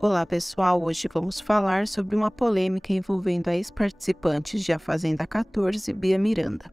Olá pessoal, hoje vamos falar sobre uma polêmica envolvendo a ex-participante de A Fazenda 14, Bia Miranda.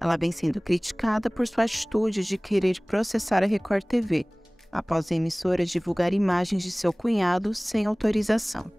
Ela vem sendo criticada por sua atitude de querer processar a Record TV, após a emissora divulgar imagens de seu cunhado sem autorização.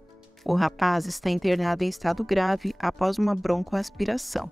O rapaz está internado em estado grave após uma broncoaspiração.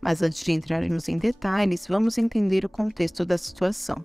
Mas antes de entrarmos em detalhes, vamos entender o contexto da situação.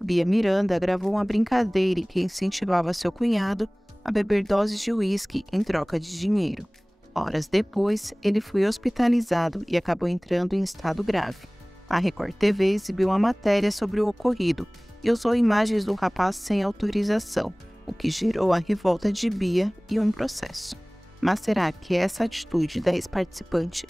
Bia Miranda gravou uma brincadeira em que incentivava seu cunhado a beber doses de uísque em troca de dinheiro. Horas depois, ele foi hospitalizado e acabou entrando em estado grave. A Record TV exibiu uma matéria sobre o ocorrido e usou imagens do rapaz sem autorização, o que gerou a revolta de Bia e um processo. Mas será que essa atitude da ex-participante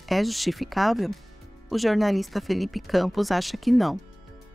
é justificável? O jornalista Felipe Campos acha que não.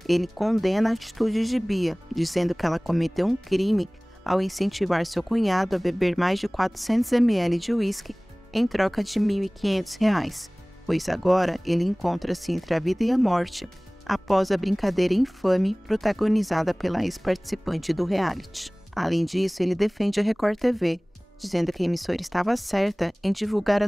Ele condena a atitude de Bia, dizendo que ela cometeu um crime ao incentivar seu cunhado a beber mais de 400 ml de uísque em troca de R$ 1.500, pois agora ele encontra-se entre a vida e a morte após a brincadeira infame protagonizada pela ex-participante do reality. Além disso, ele defende a Record TV, dizendo que a emissora estava certa em divulgar a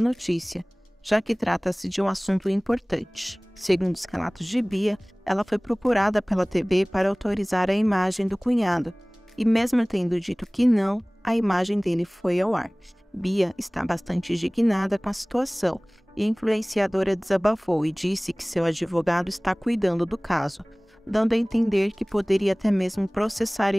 notícia, já que trata-se de um assunto importante. Segundo os relatos de Bia, ela foi procurada pela TV para autorizar a imagem do cunhado, e mesmo tendo dito que não, a imagem dele foi ao ar. Bia está bastante indignada com a situação e a influenciadora desabafou e disse que seu advogado está cuidando do caso, dando a entender que poderia até mesmo processar a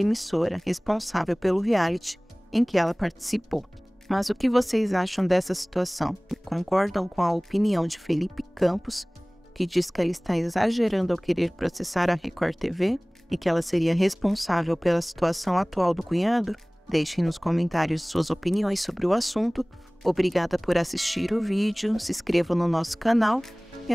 emissora responsável pelo reality em que ela participou. Mas o que vocês acham dessa situação? Concordam com a opinião de Felipe Campos, que diz que ela está exagerando ao querer processar a Record TV? E que ela seria responsável pela situação atual do cunhado? Deixem nos comentários suas opiniões sobre o assunto. Obrigada por assistir o vídeo, se inscreva no nosso canal e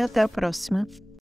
até a próxima.